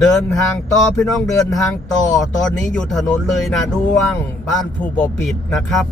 เดินทางต่อพี่น้องเดินทางต่อ ตอนนี้อยู่ถนนเลยนาด้วง บ้านภูบ่อปิดนะครับ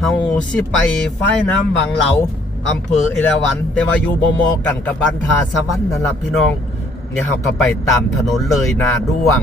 เฮาสิไปฝ้ายน้ำวังเหลาอำเภอเอราวัน แต่ว่าอยู่บมอกันกับบ้านทาสวรรค์นั่นล่ะพี่น้องเนี่ยเฮาก็ไปตามถนนเลยนาด้วง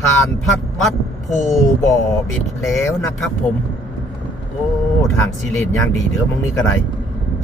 ผ่านพัดวัดภูบ่อบิดแล้วนะครับผม โอ้ ทางซีเลนย่างดีเด้อมองนี้ก็ได้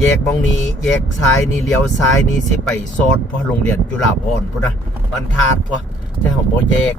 แยกมองนี้แยกซ้ายนี่เลี้ยวซ้ายนี่สิไปซอดพราะโรงเรียนจุฬาภรณ์พุ่นนะบรรทัดพวะแต่ของบ่แยก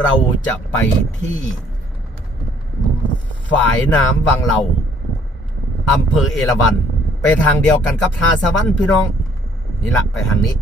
เราจะไปที่ฝายน้ำวังเหล่าอำเภอเอราวัณไปทางเดียวกันกับทาสวรรค์พี่น้อง นี่ละไปทางนี้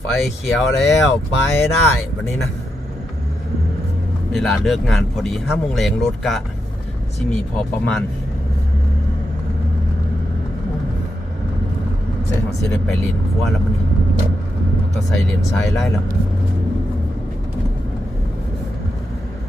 ไฟเขียวแล้วไปได้วันนี้นะ เวลาเลิกงานพอดีห้าโมงแรงรถกะที่มีพอประมาณใส่เสียได้ไปเลนขวาแล้วมันนี่มอเตอร์ไซค์เลนซ้ายไล่แล้ว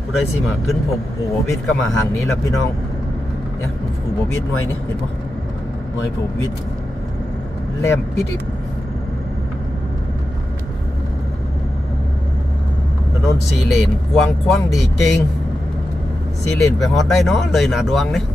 ผู้ใดสิมาขึ้นผมผูบวิทย์ก็มาห่างนี้แล้วพี่น้องเนี่ยผูบวิทย์หน่วยเนี่ยเห็นปะหน่วยผูบวิทย์แหลมปิดิดถนนสี่เลนกว้างขว้างดีเก่งสี่เลนไปฮอดได้เนาะเลยหนาดวงเนี่ย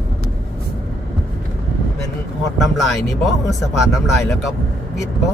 อดน้ำลายนี่บ่สะพานน้ำลายแล้วก็บิดบ่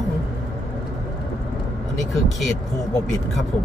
อันนี้คือเขตภูบบิดครับผม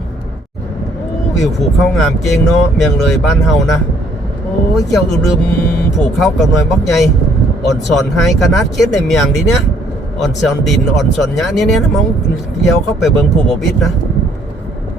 วิวภูเข้างามเก่งเนาะเมียงเลยบ้านเฮานะโอ้ยเกี่ยวอืมผูกเข้ากับหน่วยบักใหญ่อ่อนสอนให้ขนาดเค็ดในเมียงดีเนี่ยอ่อนสอนดินอ่อนสอนหยะเนี่ยเนี่ยนะมองเลี้ยวเข้าไปเบิงผูบบิดนะ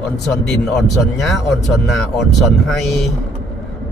อ่อนสอนดินอ่อนสอนหญ้าอ่อนสอนนาอ่อนสอนให้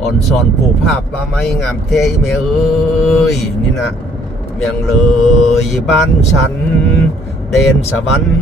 อ่อนสอนผูภาพป่าไม้งามเท่เมเอ้ยนี่นะ เมียงเลยบ้านฉัน เดนสวรรค์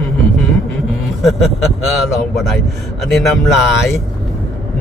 ลองบ่ได้อันนี้น้ำลาย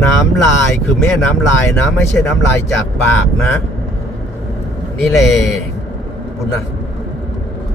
น้ำลายคือแม่น้ำลายนะ ไม่ใช่น้ำลายจากปากนะ นี่แหละคุณนะ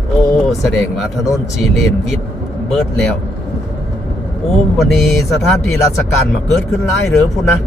โอ้แสดงว่าถนนจีเลนวิทย์เบิดแล้วโอ้วันนี้สถานที่ราชการมาเกิดขึ้นหลายเหรือพุ่นนะ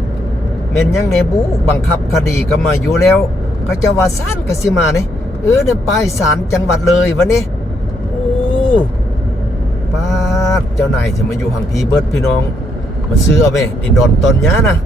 เมนยังในบูบังคับคดีก็มาอยู่แล้ว ก็จะว่าสานกสิมาเนี่ย เออเนี่ยไปศาลจังหวัดเลยวันนี้โอ้ป้าเจ้านายจะมาอยู่ห่างพีเบิร์ดพี่น้อง มาซื้อเอาไปดินดอนตอนนี้นะ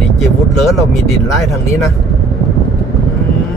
นี่เจวุฒเลิศเรามีดินไล่ทางนี้นะ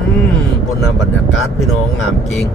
อืมคนนำบรรยากาศพี่น้องงามจริง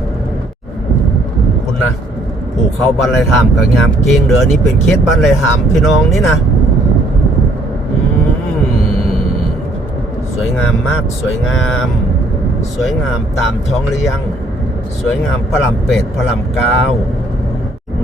คุณนะผูกเขาบ้านไรถามกับงามเกียงเดือนี่เป็นเคสบ้านไรถามพี่น้องนี่นะอืมสวยงามมากสวยงาม สวยงามตามท้องเลี้ยง สวยงามพระลำเป็ดพระลำก้าวเอ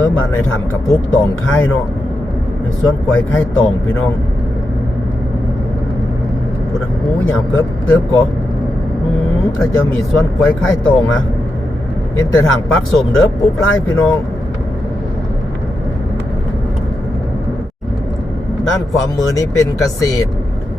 อบ้านไรถามกับพุกตองไข่เนาะในส่วนกวยไข่ตองพี่น้องพูดนะโอ้ยาวเกิบเติบก่อก็จะมีส่วนกวยไข่ตองอะเห็นแต่ทางปักสมเด้อปุ๊กไล่พี่น้อง ด้านขวามือนี้เป็นเกษตร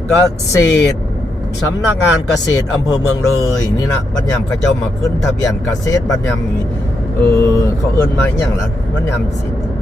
เกษตร สำนักงานเกษตรอำเภอเมืองเลยนี่นะบัญญัติเขาเจ้ามาขึ้นทะเบียนเกษตรบัญญัติเออเขาเอินมาอย่างละบัญญัติ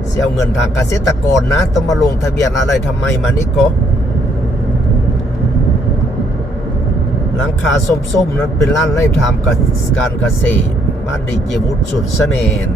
เสียเงินทางเกษตรกรนะ ต้องมาลงทะเบียนอะไรทำไมมานี่ก็หลังคาส้มๆนั้นเป็นร้านไร่ทำกับการเกษตรบ้านดีเจวุฒิสุดเสน่ห์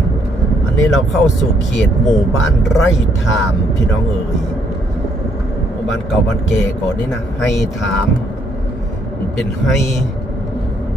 อันนี้เราเข้าสู่เขตหมู่บ้านไร่ทามพี่น้องเอ๋ยหมู่บ้านเก่าบ้านแก่ก่อนนี่นะให้ถาม มันเป็นให้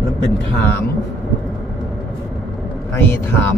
แล้วเป็นถาม ให้ถาม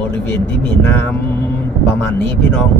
บริเวณที่มีน้ำประมาณนี้พี่น้อง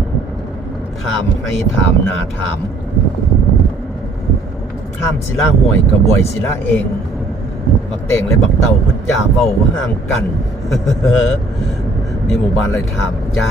ถามให้ถามนาถามข้ามศิลาห่วยกับบวยศิลาเอง บักแต่งและบักเต่าพิ่นจ่าเว้าว่าห่างกันนี่หมู่บ้านไรถามจ้า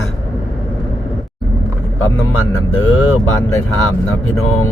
ปั๊มน้ำมันนำเด้อบ้านไรถามนะพี่น้อง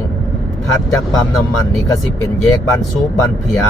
ถัดจากปั๊มน้ำมันนี่ก็สิเป็นแยกบ้านซูปบ้านเพีย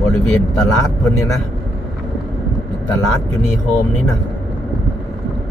บริเวณตลาดเพิ่นเนี่ยนะตลาดอยู่นีโฮมนี่นะ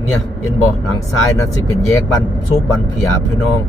เนี่ยเห็นบอกทางซ้ายนะสิเป็นแยกบ้านซูปบ้านเพียพี่น้อง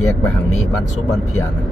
แยกไปทางนี้บ้านซุปบ้านเพียนะ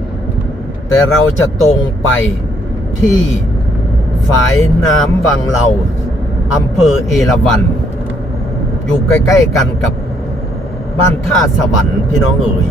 แต่เราจะตรงไปที่ฝายน้ำวังเหล่าอำเภอเอราวัณอยู่ใกล้ ๆ กันกับ บ้านท่าสวรรค์พี่น้องเอ๋ย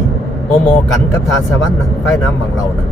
โมโมกันกับท่าสวรรค์นะใต้น้ำบางเหล่านะ